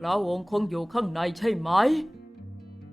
พระองค์คงอยู่ข้างในใช่ไหม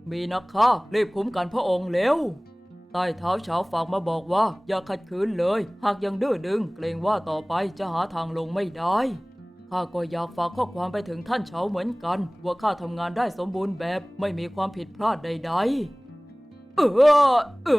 มีนะคะรีบคุ้มกันพระองค์เร็วใต้เท้าเฉาฝากมาบอกว่า อย่าขัดขืนเลย หากยังดื้อดึง เกรงว่าต่อไปจะหาทางลงไม่ได้ข้าก็อยากฝากข้อความไปถึงท่านเฉาเหมือนกัน ว่าข้าทำงานได้สมบูรณ์แบบไม่มีความผิดพลาดใด ๆ เออเอ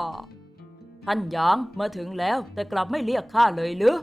อท่านหยางมาถึงแล้วแต่กลับไม่เรียกข้าเลยหรือ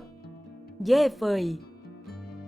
เย่เฟย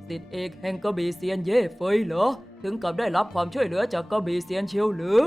สิทธิเอกแห่งกระบี่เซียนเย่เฟยเหรอ ถึงกับได้รับความช่วยเหลือจากกระบี่เซียนเชียวหรือ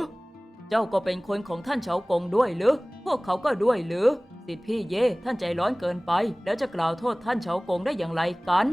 เจ้าก็เป็นคนของท่านเฉากงด้วยหรือ พวกเขาก็ด้วยหรือสิทธิพี่เย่ท่านใจร้อนเกินไป แล้วจะกล่าวโทษท่านเฉากงได้อย่างไรกัน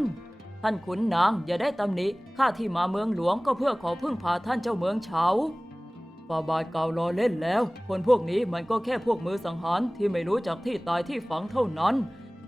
ท่านขุนนางอย่าได้ตำหนิข้าที่มาเมืองหลวงก็เพื่อขอพึ่งพาท่านเจ้าเมืองเฉาฝ่าบาทเก่ารอเล่นแล้ว คนพวกนี้มันก็แค่พวกมือสังหารที่ไม่รู้จักที่ตายที่ฝังเท่านั้น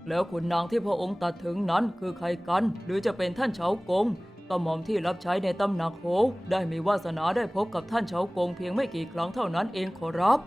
แล้วขุนนางที่พระองค์ตัดถึงนั้นคือใครกัน หรือจะเป็นท่านเฉากงกระหม่อมที่รับใช้ในตำหนักโหได้มีวาสนาได้พบกับท่านเฉากงเพียงไม่กี่ครั้งเท่านั้นเองขอรับ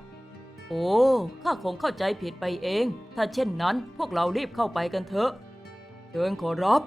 โอ้ข้าคงเข้าใจผิดไปเอง ถ้าเช่นนั้นพวกเรารีบเข้าไปกันเถอะเชิญขอรับ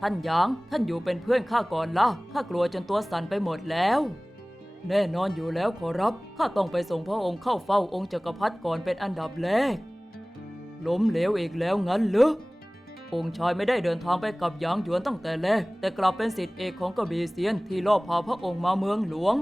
ท่านหยาง ท่านอยู่เป็นเพื่อนข้าก่อนละข้ากลัวจนตัวสั่นไปหมดแล้ว แน่นอนอยู่แล้วขอรับข้าต้องไปส่งพระองค์เข้าเฝ้าองค์จักรพรรดิก่อนเป็นอันดับแรก ล้มเหลวอีกแล้วงั้นหรือองค์ชายไม่ได้เดินทางไปกับหยางหยวนตั้งแต่แรกแต่กลับเป็นสิทธิเอกของกระบี่เซียนที่ล่อพาพระองค์มาเมืองหลวง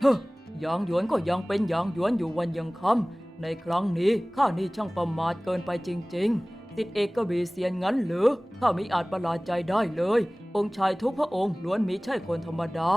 เฮ้อหยางหยวนก็ยังเป็นหยางหยวนอยู่วันยังค่ำในครั้งนี้ข้านี่ช่างประมาทเกินไปจริง ๆ สิทธิเอกกระบี่เซียนงั้นหรือข้ามิอาจประหลาดใจได้เลย องค์ชายทุกพระองค์ล้วนมีใช่คนธรรมดา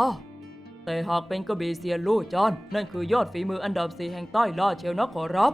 แต่หากเป็นกระบี่เซียนลู่จานนั่นคือยอดฝีมืออันดับสี่แห่งใต้ล่าเชียวนะขอรับ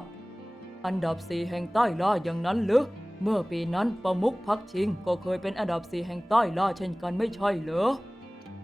อันดับสี่แห่งใต้ล่าอย่างนั้นหรือเมื่อปีนั้นประมุขพักชิงก็เคยเป็นอันดับสี่แห่งใต้ล่าเช่นกันไม่ใช่เหรอ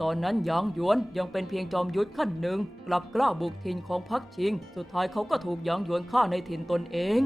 ตอนนั้นหยางหยวนยังเป็นเพียงจอมยุทธขั้นหนึ่ง กลับกล้าบุกถิ่นของพักชิง สุดท้ายเขาก็ถูกหยางหยวนฆ่าในถิ่นตนเอง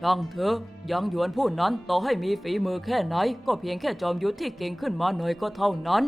ช่างเถอะหยางหยวนผู้นั้นต่อให้มีฝีมือแค่ไหน ก็เพียงแค่จอมยุทธที่เก่งขึ้นมาหน่อยก็เท่านั้น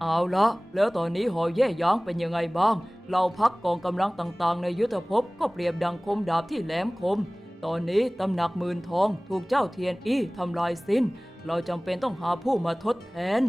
เอาละแล้วตอนนี้หอแย่ยางเป็นยังไงบ้างเราพักกองกำลังต่างๆ ในยุทธภพก็เปรียบดังคมดาบที่แหลมคม ตอนนี้ตำหนักหมื่นทองถูกเจ้าเทียนอี้ทำลายสิ้น เราจำเป็นต้องหาผู้มาทดแทน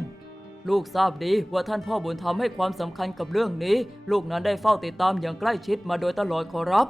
ลูกทราบดีว่าท่านพ่อบุญธรรมให้ความสำคัญกับเรื่องนี้ ลูกนั้นได้เฝ้าติดตามอย่างใกล้ชิดมาโดยตลอดขอรับ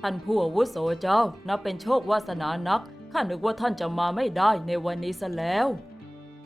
ท่านผู้อาวุโสเจ้านับเป็นโชควาสนานักข้านึกว่าท่านจะมาไม่ได้ในวันนี้ซะแล้ว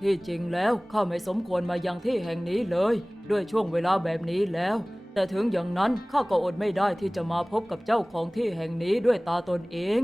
ที่จริงแล้วข้าไม่สมควรมายังที่แห่งนี้เลย ด้วยช่วงเวลาแบบนี้แล้ว แต่ถึงอย่างนั้นข้าก็อดไม่ได้ที่จะมาพบกับเจ้าของที่แห่งนี้ด้วยตาตนเอง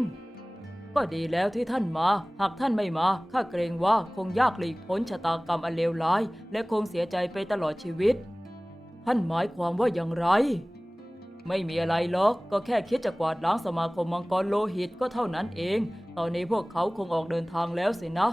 ก็ดีแล้วที่ท่านมา หากท่านไม่มาข้าเกรงว่าคงยากหลีกพ้นชะตากรรมอันเลวร้าย และคงเสียใจไปตลอดชีวิต ท่านหมายความว่าอย่างไร ไม่มีอะไรหรอกก็แค่คิดจะกวาดล้างสมาคมมังกรโลหิตก็เท่านั้นเอง ตอนนี้พวกเขาคงออกเดินทางแล้วสินะ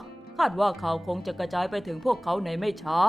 ดว่าข่าวคงจะกระจายไปถึงพวกเขาในไม่ช้า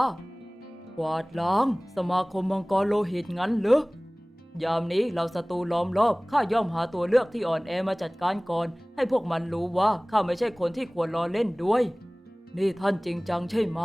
กวาดล้าง สมาคมมังกรโลหิตงั้นหรือยามนี้เราศัตรูล้อมรอบข้าย่อมหาตัวเลือกที่อ่อนแอมาจัดการก่อน ให้พวกมันรู้ว่าข้าไม่ใช่คนที่ควรรอเล่นด้วย นี่ท่านจริงจังใช่ไหม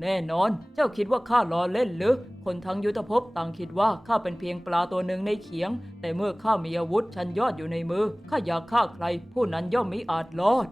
แน่นอน เจ้าคิดว่าข้าล้อเล่นหรือ คนทั้งยุทธภพต่างคิดว่าข้าเป็นเพียงปลาตัวหนึ่งในเขียง แต่เมื่อข้ามีอาวุธชั้นยอดอยู่ในมือข้าอยากฆ่าใคร ผู้นั้นย่อมมิอาจรอด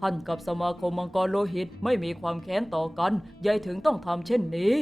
ท่านกับสมาคมมังกรโลหิตไม่มีความแค้นต่อกันยายถึงต้องทำเช่นนี้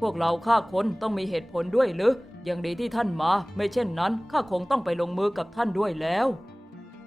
พวกเราฆ่าคนต้องมีเหตุผลด้วยหรืออย่างดีที่ท่านมา ไม่เช่นนั้นข้าคงต้องไปลงมือกับท่านด้วยแล้ว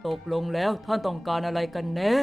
ตกลงแล้วท่านต้องการอะไรกันแน่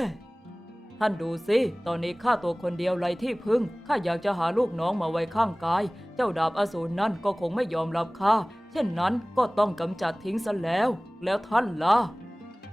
ท่านดูสิ ตอนนี้ข้าตัวคนเดียวไรที่พึ่งข้าอยากจะหาลูกน้องมาไว้ข้างกาย เจ้าดาบอสูรนั่นก็คงไม่ยอมรับข้า เช่นนั้นก็ต้องกำจัดทิ้งซะแล้ว แล้วท่านล่ะ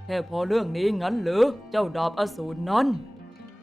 แค่พอเรื่องนี้งั้นหรือเจ้าดาบอสูรนั้น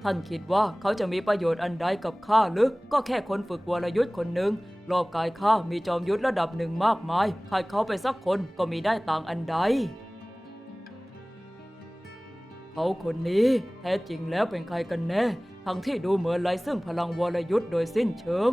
ท่านคิดว่าเขาจะมีประโยชน์อันใดกับข้าหรือก็แค่คนฝึกวรยุทธ์คนหนึ่งรอบกายข้ามีจอมยุทธระดับหนึ่งมากมายใครเขาไปสักคนก็มีได้ต่างอันใดเขาคนนี้แท้จริงแล้วเป็นใครกันแน่ ทั้งที่ดูเหมือนไรซึ่งพลังวรยุทธ์โดยสิ้นเชิง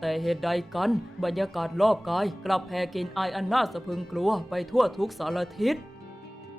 แต่เหตุใดกันบรรยากาศรอบกาย กลับแผ่กินไออันน่าสะพึงกลัวไปทั่วทุกสารทิศ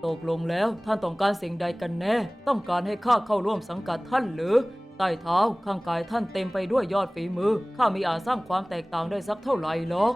ตกลงแล้วท่านต้องการสิ่งใดกันแน่ ต้องการให้ข้าเข้าร่วมสังกัดท่านหรือ ใต้เท้าข้างกายท่านเต็มไปด้วยยอดฝีมือ ข้ามีอาจสร้างความแตกต่างได้สักเท่าไหร่หรอก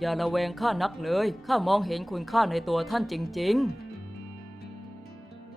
อย่าละแวงข้านักเลย ข้ามองเห็นคุณค่าในตัวท่านจริง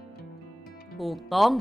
ๆ ถูกต้อง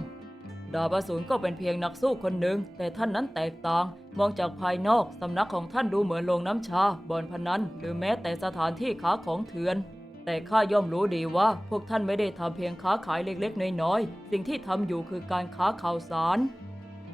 ดาบอสูรก็เป็นเพียงนักสู้คนหนึ่ง แต่ท่านนั้นแตกต่าง มองจากภายนอก สำนักของท่านดูเหมือนโรงน้ำชา บ่อนพนัน หรือแม้แต่สถานที่ค้าของเถื่อน แต่ข้าย่อมรู้ดีว่า พวกท่านไม่ได้ทำเพียงค้าขายเล็กๆ น้อยๆ สิ่งที่ทำอยู่คือการค้าข่าวสาร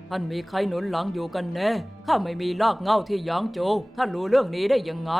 ท่านมีใครหนุนหลังอยู่กันแน่ ข้าไม่มีลากเง้าที่ยางโจ ท่านรู้เรื่องนี้ได้ยังไง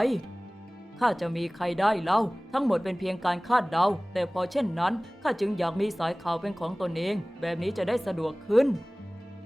ข้าจะมีใครได้เล่า ทั้งหมดเป็นเพียงการคาดเดา แต่พอเช่นนั้นข้าจึงอยากมีสายข่าวเป็นของตนเอง แบบนี้จะได้สะดวกขึ้น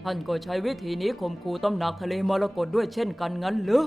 ท่านก็ใช้วิธีนี้ข่มขู่ตำหนักทะเลมรกตด้วยเช่นกันงั้นหรือ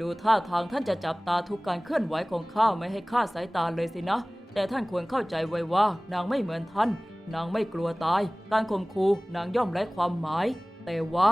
ดูท่าทางท่านจะจับตาทุกการเคลื่อนไหวของข้าไม่ให้ข้าสายตาเลยสินะ แต่ท่านควรเข้าใจไว้ว่านางไม่เหมือนท่าน นางไม่กลัวตาย การข่มขู่นางย่อมไร้ความหมาย แต่ว่า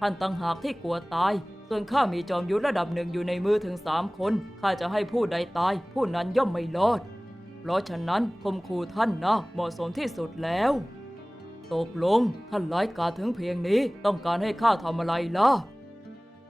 ท่านตั้งหากที่กลัวตาย ส่วนข้ามีจอมยุทธระดับหนึ่งอยู่ในมือถึงสามคนข้าจะให้ผู้ใดตาย ผู้นั้นย่อมไม่รอด เพราะฉะนั้นข่มขู่ท่านนะเหมาะสมที่สุดแล้ว ตกลงท่านร้ายกาถึงเพียงนี้ต้องการให้ข้าทำอะไรล่ะ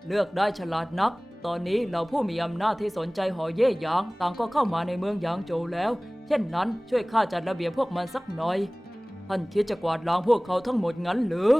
เลือกได้ฉลาดนัก ตอนนี้เราผู้มีอำนาจที่สนใจหอเย่หยาง ต่างก็เข้ามาในเมืองหยางโจวแล้ว เช่นนั้นช่วยข้าจัดระเบียบพวกมันสักหน่อย ท่านคิดจะกวาดล้างพวกเขาทั้งหมดงั้นหรือ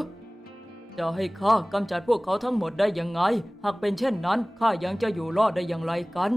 จะให้ข้ากำจัดพวกเขาทั้งหมดได้ยังไง หากเป็นเช่นนั้นข้ายังจะอยู่รอดได้อย่างไรกัน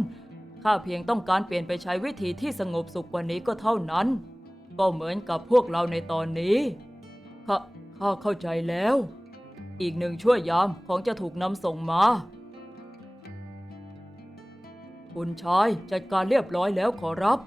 ข้าเพียงต้องการเปลี่ยนไปใช้วิธีที่สงบสุขกว่านี้ก็เท่านั้น ก็เหมือนกับพวกเราในตอนนี้ข้าข้าเข้าใจแล้ว อีกหนึ่งช่วยยามของจะถูกนำส่งมา คุณชายจัดการเรียบร้อยแล้วขอรับ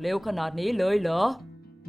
เร็วขนาดนี้เลยเหรอ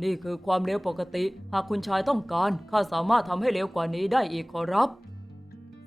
นี่คือความเร็วปกติ หากคุณชายต้องการ ข้าสามารถทำให้เร็วกว่านี้ได้อีกขอรับ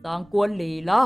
สางกวนหลีละ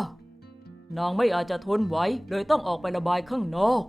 นางไม่อาจจะทนไหวเลยต้องออกไประบายข้างนอก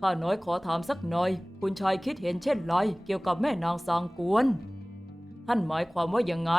ข้าน้อยขอถามสักหน่อย คุณชายคิดเห็นเช่นไรเกี่ยวกับแม่นางสางกวน ท่านหมายความว่ายังไง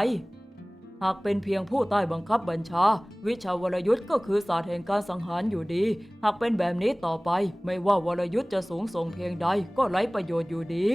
หากเป็นเพียงผู้ใต้บังคับบัญชา วิชาวรยุทธ์ก็คือศาสตร์แห่งการสังหารอยู่ดี หากเป็นแบบนี้ต่อไป ไม่ว่าวรยุทธ์จะสูงส่งเพียงใดก็ไร้ประโยชน์อยู่ดี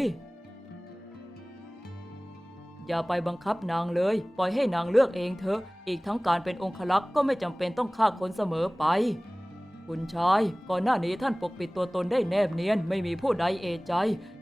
อย่าไปบังคับนางเลย ปล่อยให้นางเลือกเองเถอะ อีกทั้งการเป็นองคลักษ์ก็ไม่จำเป็นต้องฆ่าคนเสมอไปคุณชาย ก่อนหน้านี้ท่านปกปิดตัวตนได้แนบเนียนไม่มีผู้ใดเอะใจ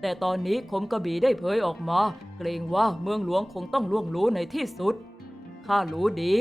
แต่ตอนนี้คมกระบี่ได้เผยออกมา เกรงว่าเมืองหลวงคงต้องล่วงรู้ในที่สุด ข้ารู้ดี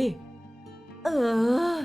เออ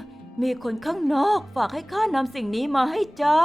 มีคนข้างนอกฝากให้ข้านำสิ่งนี้มาให้เจ้า